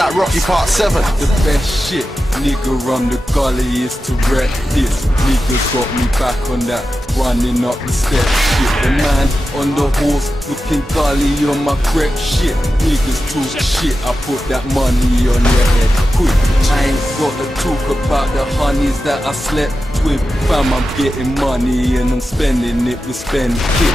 like Rocky Part 7. The best shit, nigga on the gully is to wreck this. Niggas got me back on that, running up the steps. Shit, the man on the horse looking gully on my grip. Shit, niggas talk shit, I put that money on your head quick. I ain't gotta talk about the honeys that I slept with. Fam, I'm getting money and I'm spending it with spend kit.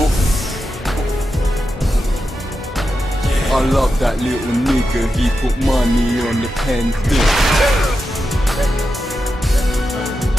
Oh. I love that little nigga, he put money on the pen thing.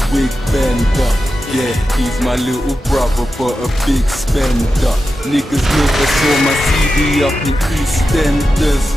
Wig bender, yeah, he's my little brother, but a big spender. Niggas never saw my CD up in EastEnders.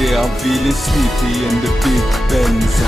Yeah, I'm feeling sleepy in the big Benz.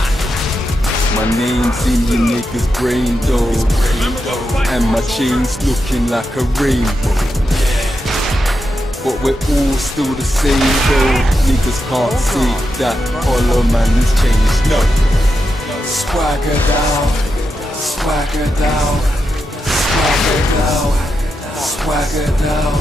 My name's in your niggas' brain though, and my chain's looking like a rainbow but we're all still the same though Niggas can't see that Hollow Man has changed, no. Swagger down, swagger down, swagger down, swagger down,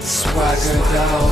swagger down,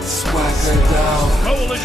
swagger down,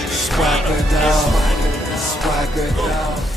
swagger down, swagger down.